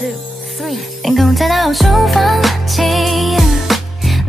two three，天空在到处放晴，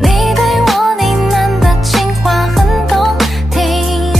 你对我呢喃的情话很动听，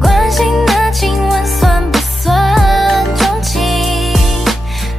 关心的亲吻算不算钟情？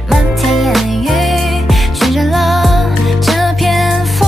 漫天烟雨，渲染了这片风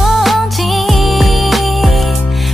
景，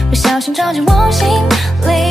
不小心照进我心里。